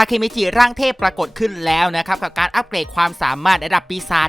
ทาเคมิจิร่างเทพปรากฏขึ้นแล้วนะครับกับการอัปเกรดความสามารถระดับปีศาจ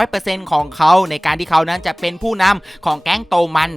100%ของเขา ในการที่เขานั้นจะเป็นผู้นำของแก๊งโตมัน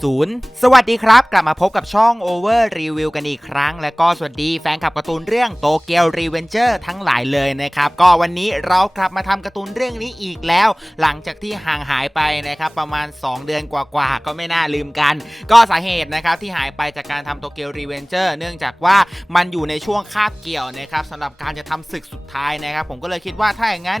2.0 สวัสดีครับ กลับมาพบกับช่อง Over Review กันอีกครั้ง และก็สวัสดีแฟนคลับการ์ตูนเรื่องโตเกียวรีเวนเจอร์ทั้งหลายเลยนะครับก็วันนี้เรากลับมาทำการ์ตูนเรื่องนี้อีกแล้ว หลังจากที่ห่างหายไปนะครับประมาณ 2 เดือนกว่าๆก็ไม่น่าลืมกัน ก็สาเหตุนะครับที่หายไปจากการทำโตเกียวรีเวนเจอร์เนื่องจากว่ามันอยู่ในช่วงคาบเกี่ยวนะครับสำหรับการจะทำศึกสุดท้ายนะครับ ผมก็เลยคิดว่าถ้าอย่างนั้น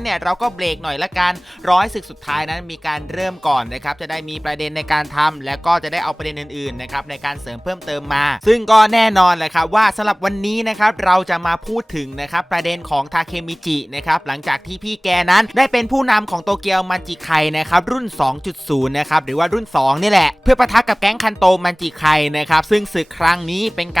เนี่ยเราก็เบรกหน่อยละกันร้อยศึกสุดท้ายนั้นมีการเริ่มก่อนนะครับจะได้มีประเด็นในการทำแล้วก็จะได้เอาประเด็นอื่นๆนะครับในการเสริมเพิ่มเติมมา ซึ่งก็แน่นอนแหละครับว่าสำหรับวันนี้นะครับเราจะมาพูดถึงนะครับประเด็นของทาเคมิจินะครับหลังจากที่พี่แกนั้นได้เป็นผู้นำของโตเกียวมันจิไคนะครับรุ่น 2.0 นะครับหรือว่ารุ่น 2 นี่แหละ เพื่อปะทะกับแก๊งคันโตมันจิไคนะครับซึ่งศึกครั้งนี้เป็นก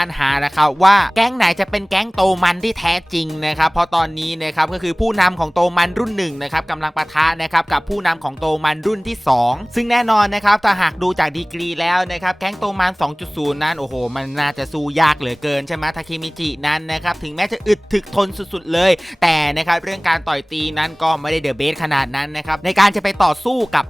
ารหานะครับว่าแก๊งไหนจะเป็นแก๊งโตมันที่แท้จริงนะครับ เพราะตอนนี้นะครับก็คือผู้นำของโตมันรุ่น1นะครับกำลังปะทะนะครับกับผู้นำของโตมันรุ่นที่ 2 ซึ่งแน่นอนนะครับถ้าหากดูจากดีกรีแล้วนะครับแก๊งโตมัน 2.0 นั้นโอ้โห มันน่าจะสู้ยากเหลือเกินใช่ไหมทาเคมิจินั้นนะครับถึงแม้จะอึดถึกทนสุดๆเลย แต่นะครับเรื่องการต่อยตีนั้นก็ไม่ได้เดอะเบสขนาดนั้นนะครับในการจะไปต่อสู้กับ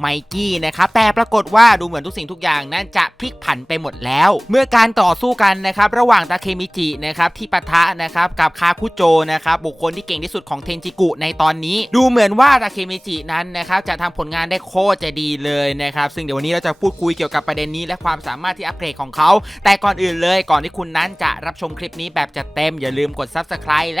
ไมกี้นะครับแต่ปรากฏว่าดูเหมือนทุกสิ่งทุกอย่างนั้นจะพลิกผันไปหมดแล้ว เมื่อการต่อสู้กันนะครับระหว่างตาเคมิจินะครับที่ปะทะนะครับกับับคาคุโจนะครับบุคคลที่เก่งที่สุดของเทนจิกุในตอนนี้ ดูเหมือนว่าตาเคมิจินั้นนะครับจะทำผลงานได้โคตรจะดีเลยนะครับซึ่งเดี๋ยววันนี้เราจะพูดคุยเกี่ยวกับประเด็นนี้ และความสามารถที่อัปเกรดของเขา แต่ก่อนอื่นเลยก่อนที่คุณนั้นจะรับชมคลิปนี้แบบจัดเต็มอย่าลืมกด Subscribe แล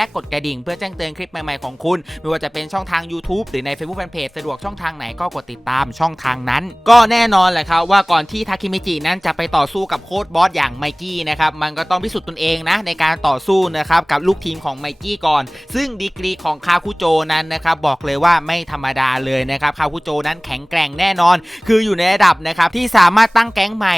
ะกดกระดิ่ง เพื่อแจ้งเตือนคลิปใหม่ๆของคุณไม่ว่าจะเป็นช่องทาง YouTube หรือใน Facebook Fanpage สะดวกช่องทางไหนก็กดติดตามช่องทางนั้น ก็แน่นอนแหละครับว่าก่อนที่ทาคิมิจินั้นจะไปต่อสู้กับโค้ดบอสอย่างไมกี้นะครับมันก็ต้องพิสูจน์ตนเองนะในการต่อสู้นะครับกับลูกทีมของไมกี้ก่อน ซึ่งดีกรีของคาคุโจนั้นนะครับบอกเลยว่าไม่ธรรมดาเลยนะครับคาคุโจนั้นแข็งแกร่งแน่นอน คืออยู่ในระดับนะครับที่สามารถตั้งแก๊งใหม่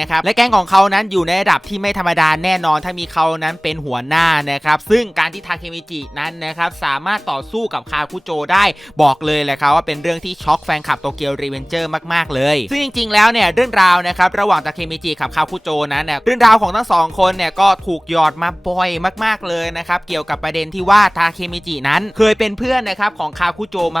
นะครับและแก๊งของเขานั้นอยู่ในระดับที่ไม่ธรรมดาแน่นอน ถ้ามีเขานั้นเป็นหัวหน้านะครับซึ่งการที่ทาเคมิจินั้นนะครับสามารถต่อสู้กับคาคุโจได้บอกเลยแหละครับว่าเป็นเรื่องที่ช็อกแฟนคลับโตเกียวรีเวนเจอร์มากๆเลย ซึ่งจริงๆแล้วเนี่ยเรื่องราวนะครับระหว่างทาเคมิจิกับคาคุโจนั้นเนี่ยเรื่องราวของทั้งสองคนเนี่ยก็ถูกหยอดมาบ่อยมากๆเลยนะครับเกี่ยวกับประเด็นที่ว่าทาเคมิจินั้น เคยเป็นเพื่อนนะครับของคาคุโจม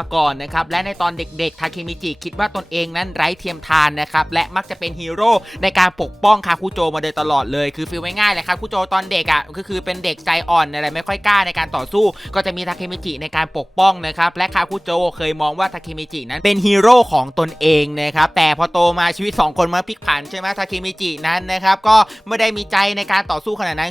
าก่อนนะครับและในตอนเด็กๆทาเคมิจิคิดว่าตนเองนั้นไร้เทียมทานนะครับและมักจะเป็นฮีโร่ในการปกป้องคาคุโจมาโดยตลอดเลยคือฟีลง่ายๆเลยคาคุโจตอนเด็กอะก็คือเป็นเด็กใจอ่อนอะไรไม่ค่อยกล้าในการต่อสู้ ก็จะมีทาเคมิจิในการปกป้องนะครับและคาคุโจเคยมองว่าทาเคมิจินั้นเป็นฮีโร่ของตนเองนะครับแต่พอโตมาชีวิต 2 คนมาพลิกผันใช่ไหมทาเคมิจินั้นนะครับก็ไม่ได้มีใจในการต่อสู้ขนาดนั้น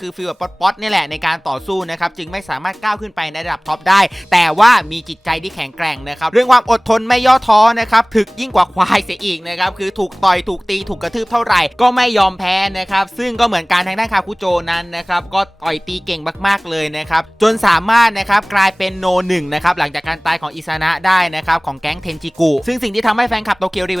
คือฟีลแบบป๊อตๆนี่แหละในการต่อสู้นะครับจึงไม่สามารถก้าวขึ้นไปในระดับท็อปได้ แต่ว่ามีจิตใจที่แข็งแกร่งนะครับเรื่องความอดทนไม่ย่อท้อนะครับถึกยิ่งกว่าควายเสียอีกนะครับคือถูกต่อยถูกตีถูกกระทืบเท่าไหร่ก็ไม่ยอมแพ้นะครับซึ่งก็เหมือนการทางด้านคาคุโจนั้นนะครับก็ต่อยตีเก่งมากๆเลยนะครับจนสามารถนะครับกลายเป็นโนหนึ่งนะครับหลังจากการตายของอิซานะได้นะครับของแก๊งเทนจิกุซึ่งสิ่งที่ทำให้แฟนคลับโตเกียวรีเ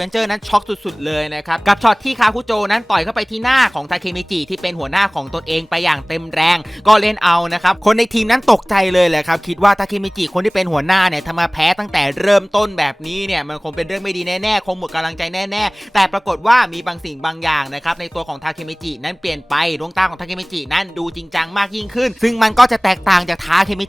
วนเจอร์นั้นช็อกสุดๆเลยนะครับกับช็อตที่คาคุโจนั้นต่อยเข้าไปที่หน้าของทาเคมิจิที่เป็นหัวหน้าของตนเองไปอย่างเต็มแรง ก็เล่นเอานะครับคนคนในทีมนั้นตกใจเลยแหละครับ คิดว่าทาเคมิจิคนที่เป็นหัวหน้าเนี่ยทำมาแพ้ตั้งแต่เริ่มต้นแบบนี้เนี่ยมันคงเป็นเรื่องไม่ดีแน่ๆ คงหมดกำลังใจแน่ๆ แต่ปรากฏว่ามีบางสิ่งบางอย่างนะครับในตัวของทาเคมิจินั้นเปลี่ยนไปดวงตาของทาเคมิจินั้นดูจริงจังมากยิ่งขึ้น ซึ่งมันก็จะแตกต่างจากทาเคมิ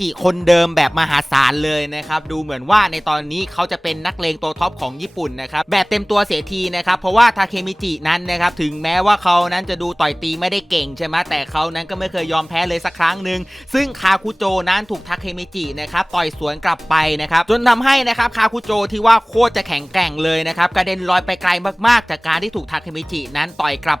จิคนเดิมแบบมหาศาลเลยนะครับดูเหมือนว่าในตอนนี้เขาจะเป็นนักเลงตัวท็อปของญี่ปุ่นนะครับแบบเต็มตัวเสียทีนะครับเพราะว่าทาเคมิจินั้นนะครับถึงแม้ว่าเขานั้นจะดูต่อยตีไม่ได้เก่งใช่ไหมแต่เขานั้นก็ไม่เคยยอมแพ้เลยสักครั้งหนึ่งซึ่งคาคุโจนั้นถูกทาเคมิจินะครับต่อยสวนกลับไปนะครับจนทำให้นะครับคาคุโจที่ว่าโคตรจะแข็งแกร่งเลยนะครับกระเด็นลอยไปไกลมากๆ จากการที่ถูกทาเคมิจินั้นต่อยกลับ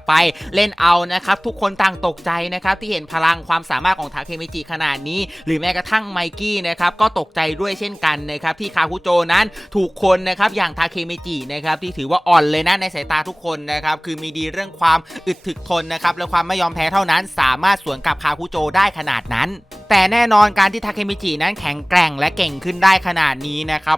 ไปเล่นเอานะครับทุกคนต่างตกใจนะครับที่เห็นพลังความสามารถของทาเคมิจิขนาดนี้ หรือแม้กระทั่งไมกี้นะครับก็ตกใจด้วยเช่นกันนะครับที่คาคุโจนั้นถูกคนนะครับอย่างทาเคมิจินะครับที่ถือว่าอ่อนเลยนะในสายตาทุกคนนะครับคือมีดีเรื่องความอึดถึกทนนะครับและความไม่ยอมแพ้เท่านั้น สามารถสวนกับคาคุโจได้ขนาดนั้น แต่แน่นอนการที่ทาเคมิจินั้นแข็งแกร่งและเก่งขึ้นได้ขนาดนี้นะครับ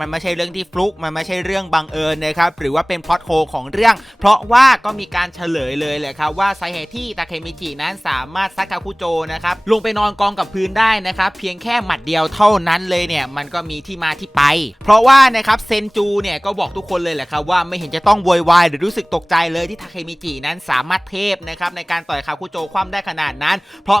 มันไม่ใช่เรื่องที่ฟลุกมันไม่ใช่เรื่องบังเอิญนะครับหรือว่าเป็นพล็อตโฮของเรื่อง เพราะว่าก็มีการเฉลยเลยแหละครับว่าสาเหตุที่ทาเคมิจินั้นสามารถซักคาคุโจนะครับลงไปนอนกองกับพื้นได้นะครับเพียงแค่หมัดเดียวเท่านั้นเลยเนี่ยมันก็มีที่มาที่ไป เพราะว่านะครับเซนจูเนี่ยก็บอกทุกคนเลยแหละครับว่าไม่เห็นจะต้องโวยวายหรือรู้สึกตกใจเลยที่ทาเคมิจินั้นสามารถเทพนะครับในการต่อยคาคุโจคว่ำได้ขนาดนั้น เพราะ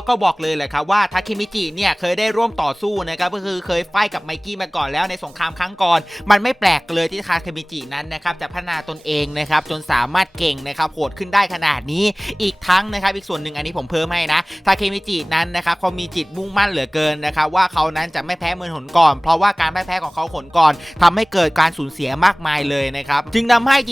ก็บอกเลยแหละครับว่าทาเคมิจิเนี่ยเคยได้ร่วมต่อสู้นะครับก็คือเคยไฟกับไมกี้มาก่อนแล้วในสงครามครั้งก่อน มันไม่แปลกเลยที่ทาเคมิจินั้นนะครับจะพัฒนาตนเองนะครับจนสามารถเก่งนะครับโหดขึ้นได้ขนาดนี้อีกทั้งนะครับอีกส่วนหนึ่งอันนี้ผมเพิ่มให้นะทาเคมิจินั้นนะครับเขามีจิตมุ่งมั่นเหลือเกินนะครับว่าเขานั้นจะไม่แพ้เมืองหนก่อน เพราะว่าการแพ้แพ้ของเขาหนก่อนทำให้เกิดการสูญเสียมากมายเลยนะครับจึงทำให้จ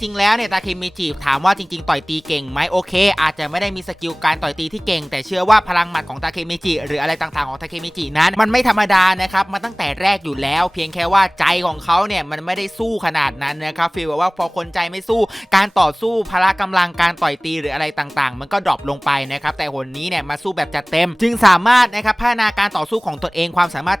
ริง ๆ แล้วเนี่ยทาเคมิจิถามว่าจริง ๆ ต่อยตีเก่งไหมโอเค อาจจะไม่ได้มีสกิลการต่อยตีที่เก่ง แต่เชื่อว่าพลังหมัดของทาเคมิจิหรืออะไรต่างๆของทาเคมิจินั้น มันไม่ธรรมดานะครับมาตั้งแต่แรกอยู่แล้ว เพียงแค่ว่าใจของเขาเนี่ยมันไม่ได้สู้ขนาดนั้นนะครับฟีลแบบว่าพอคนใจไม่สู้ การต่อสู้พละกำลังการต่อยตีหรืออะไรต่างๆ มันก็ดรอปลงไปนะครับแต่หนนี้เนี่ยมาสู้แบบจัดเต็ม จึงสามารถนะครับพัฒนาการต่อสู้ของตนเองความสามารถ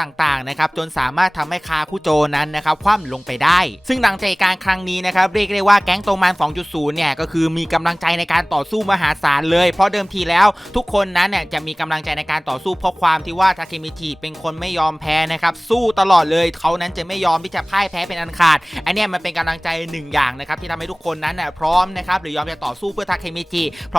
ต่างๆนะครับจนสามารถทำให้คาคุโจนั้นนะครับคว่ำลงไปได้ ซึ่งหลังจากการครั้งนี้นะครับเรียกได้ว่าแก๊งโตมัน2.0 เนี่ยก็คือมีกำลังใจในการต่อสู้มหาศาลเลย เพราะเดิมทีแล้วทุกคนนั้นเนี่ยจะมีกำลังใจในการต่อสู้เพราะความที่ว่าาทาเคมิจิเป็นคนไม่ยอมแพ้นะครับสู้ตลอดเลยเขานั้นจะไม่ยอมที่จะพ่ายแพ้เป็นอันขาด อันนี้มันเป็นกำลังใจหนึ่งอย่างนะครับที่ทำให้ทุกคนนั้นนะพร้อมนะครับหรือยอมจะต่อสู้เพื่อทาเคมิจิเพร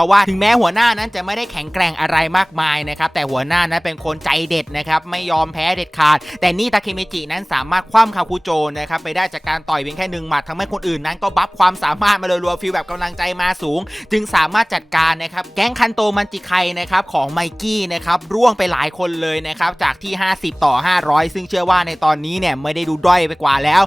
าะว่าถึงแม้หัวหน้านั้นจะไม่ได้แข็งแกร่งอะไรมากมายนะครับแต่หัวหน้านั้นเป็นคนใจเด็ดนะครับไม่ยอมแพ้เด็ดขาด แต่นี่ทาเคมิจินั้นสามารถคว่ำคาคุโจนะครับไปได้จากการต่อยเพียงแค่หนึ่งหมัดทำให้คนอื่นนั้นก็บัฟความสามารถมาเลยรัวฟีลแบบกำลังใจมาสูง จึงสามารถจัดการนะครับแก๊งคันโตมันจิไคนะครับของไมกี้นะครับร่วงไปหลายคนเลยนะครับจากที่ 50 ต่อ 500 ซึ่งเชื่อว่าในตอนนี้เนี่ยไม่ได้ดูด้อยไปกว่าแล้ว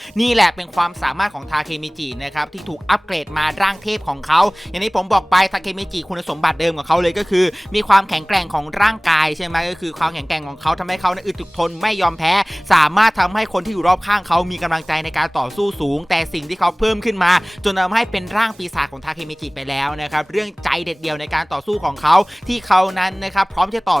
นี่แหละเป็นความสามารถของทาเคมิจินะครับที่ถูกอัปเกรดมาร่างเทพของเขา อย่างที่ผมบอกไปทาเคมิจิคุณสมบัติเดิมของเขาเลยก็คือ มีความแข็งแกร่งของร่างกายใช่ไหมก็คือความแข็งแกร่งของเขาทำให้เขานั้นอึดทนไม่ยอมแพ้ สามารถทำให้คนที่อยู่รอบข้างเขามีกำลังใจในการต่อสู้สูง แต่สิ่งที่เขาเพิ่มขึ้นมา จนทำให้เป็นร่างปีศาจของทาเคมิจิไปแล้วนะครับเรื่องใจเด็ดเดียวในการต่อสู้ของเขาที่เขานั้นนะครับพร้อมที่จะต่อ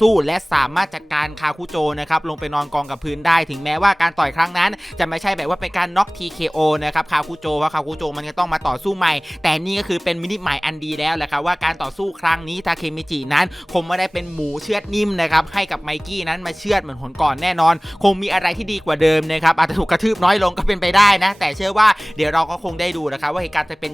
สู้และสามารถจัดการคาคุโจนะครับลงไปนอนกองกับพื้นได้ ถึงแม้ว่าการต่อยครั้งนั้น จะไม่ใช่แบบว่าเป็นการน็อก TKO นะครับคาคุโจเพราะคาคุโจมันจะต้องมาต่อสู้ใหม่ แต่นี่ก็คือเป็นมินิใหม่อันดีแล้วแหละครับว่าการต่อสู้ครั้งนี้ทาเคมิจินั้น คงไม่ได้เป็นหมูเชือดนิ่มนะครับให้กับไมกี้นั้นมาเชือดเหมือนหนก่อนแน่นอน คงมีอะไรที่ดีกว่าเดิมนะครับอาจจะถูกกระทืบน้อยลงก็เป็นไปได้นะ แต่เชื่อว่าเดี๋ยวเราก็คงได้ดูนะครับว่าเหตุการณ์จะเป็น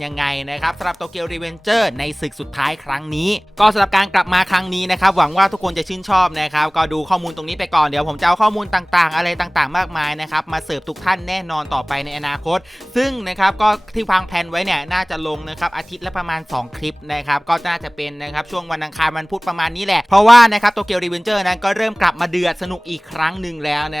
ยังไงนะครับสำหรับโตเกียวรีเวนเจอร์ในศึกสุดท้ายครั้งนี้ ก็สำหรับการกลับมาครั้งนี้นะครับหวังว่าทุกคนจะชื่นชอบนะครับก็ดูข้อมูลตรงนี้ไปก่อนเดี๋ยวผมจะเอาข้อมูลต่างๆ อะไรต่างๆ มากมายนะครับมาเสิร์ฟทุกท่านแน่นอนต่อไปในอนาคต ซึ่งนะครับก็ที่วางแผนไว้เนี่ยน่าจะลงนะครับอาทิตย์ละประมาณ 2 คลิปนะครับก็น่าจะเป็นนะครับช่วงวันอังคารวันพุธประมาณนี้แหละ เพราะว่านะครับโตเกียวรีเวนเจอร์นั้นก็เริ่มกลับมาเดือดสนุกอีกครั้งหนึ่งแล้วน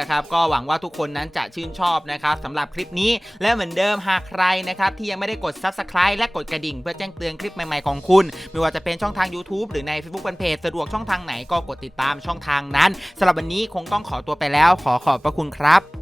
ะครับก็หวังว่าทุกคนนั้นจะชื่นชอบนะครับสำหรับคลิปนี้และเหมือนเดิมหากใครนะครับที่ยังไม่ได้กด Subscribe และกดกระดิ่ง เพื่อแจ้งเตือนคลิปใหม่ๆของคุณ ไม่ว่าจะเป็นช่องทาง YouTube หรือใน Facebook เป็นเพจสะดวกช่องทางไหนก็กดติดตามช่องทางนั้นสำหรับวันนี้คงต้องขอตัวไปแล้ว ขอขอบพระคุณครับ